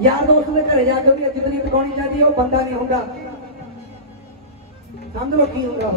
ਯਾਰ ਦੋਸਤ ਦੇ ਘਰੇ ਜਾ ਕੇ ਉਹਦੀ ਜ਼ਿੰਦਗੀ ਟਿਕਾਉਣੀ ਚਾਹੀਦੀ, ਉਹ ਬੰਦਾ ਨਹੀਂ ਹੁੰਦਾ। ਸਮਝ ਲਓ ਕੀ ਹੁੰਦਾ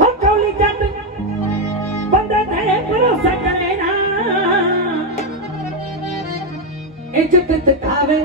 ਹੋ ਕੌਲੀ ਜੱਟ ਬੰਦੇ ਤੇ ਭਰੋਸਾ ਕਰੇ ਨਾ। ਇੱਜ਼ਤ ਤਕਾਵੇ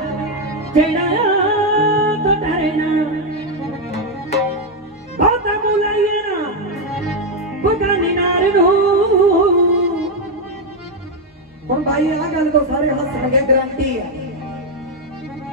ਭਾਈ ਆ ਗੱਲ ਤੋਂ ਸਾਰੇ ਹੱਸ ਪਏ ਗਰੰਟੀ ਹੈ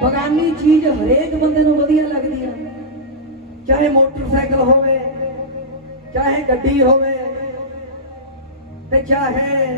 ਬਗਾਨੀ ਚੀਜ਼ ਹਰੇਕ ਬੰਦੇ ਨੂੰ ਵਧੀਆ ਲੱਗਦੀ ਹੈ ਚਾਹੇ ਮੋਟਰਸਾਈਕਲ ਹੋਵੇ, ਚਾਹੇ ਗੱਡੀ ਹੋਵੇ, ਤੇ ਚਾਹੇ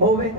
ਹੋਵੇ।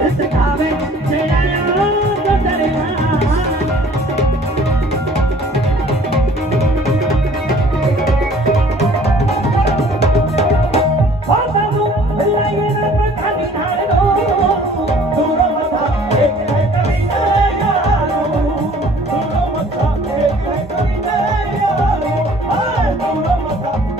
Mr. Comics.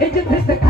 Agent Mr.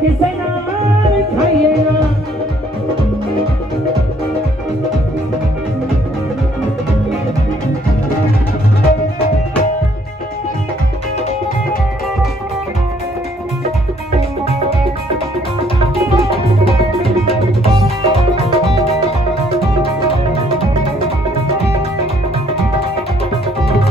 ਕਿਸੇ ਨਾਲ ਖਾਈਏ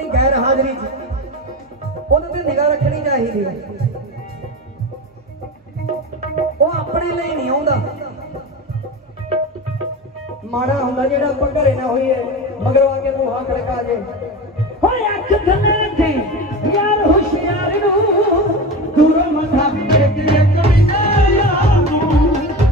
ਆਪਣੀ ਗੈਰ ਹਾਜ਼ਰੀ 'ਚ। ਉਹਨਾਂ ਤੇ ਨਿਗਾਹ ਰੱਖਣੀ ਚਾਹੀਦੀ ਹੈ। ਉਹ ਆਪਣੇ ਲਈ ਨਹੀਂ ਆਉਂਦਾ। ਮਾੜਾ ਹੁੰਦਾ ਜਿਹੜਾ ਆਪਾਂ ਘਰੇ ਨਾ ਹੋਈਏ, ਮਗਰ ਆ ਕੇ ਮੂੰਹਾਂ ਖੜਕਾ ਜੇ। ਹੋਏ ਅੱਖ ਥੱਲੇ ਰੱਖੇ ਯਾਰ ਹੁਸ਼ਿਆਰ ਨੂੰ, ਦੂਰੋਂ ਮੱਥਾ ਟੇਕ ਲੈ ਕਵੀ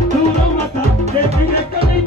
ਦੂਰੋਂ ਮੱਥਾ ਟੇਕ ਲੈ ਕਵੀ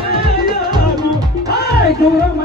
ਦੂਰੋਂ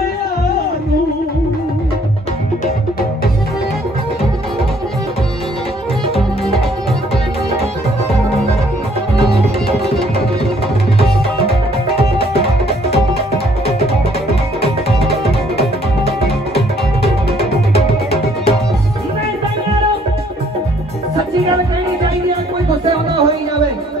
ਜਾਵੇ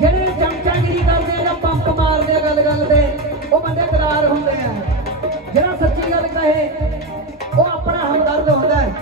ਜਿਹੜੇ ਚਮਚਾਗਿਰੀ ਕਰਦੇ ਆ ਜਾਂ ਪੰਪ ਮਾਰਦੇ ਆ ਗੱਲ ਗੱਲ ਤੇ, ਉਹ ਬੰਦੇ ਕਰਾਰ ਹੁੰਦੇ ਆ। ਜਿਹੜਾ ਸੱਚੀ ਗੱਲ ਕਹੇ, ਉਹ ਆਪਣਾ ਹਮਦਰਦ ਹੁੰਦਾ ਹੈ।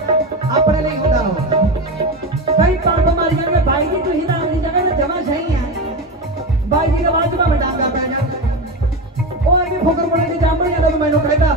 ਆਪਣੇ ਲਈ ਹੁੰਦਾ ਉਹ। ਕਈ ਪੰਪ ਮਾਰੀ ਜਾਂਦੇ, ਬਾਈ ਜੀ ਤੁਸੀਂ ਤਾਂ ਆਪਣੀ ਜਗ੍ਹਾ ਤੇ ਜਮਾ ਸਹੀ ਆ। ਬਾਈ ਜੀ ਦਾ ਬਾਅਦ ਚ ਭਾਵੇਂ ਡਾਂਗਾ ਪੈ ਜਾਣ। ਉਹ ਆ ਕੇ ਫੁਕਰ ਦੀ ਜਾਮਣ ਜਾਂਦਾ ਤੂੰ ਮੈਨੂੰ ਕਹਿੰਦਾ,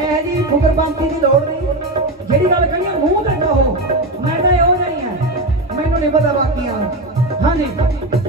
ਇਹ ਜੀ ਫੁਕਰਬੰਦੀ ਦੀ ਲੋੜ ਨਹੀਂ। ਜਿਹੜੀ ਗੱਲ ਕਹੀ ਮੂੰਹ ਆ ਮੈਨੂੰ ਨਹੀਂ ਪਤਾ ਬਾਕੀਆਂ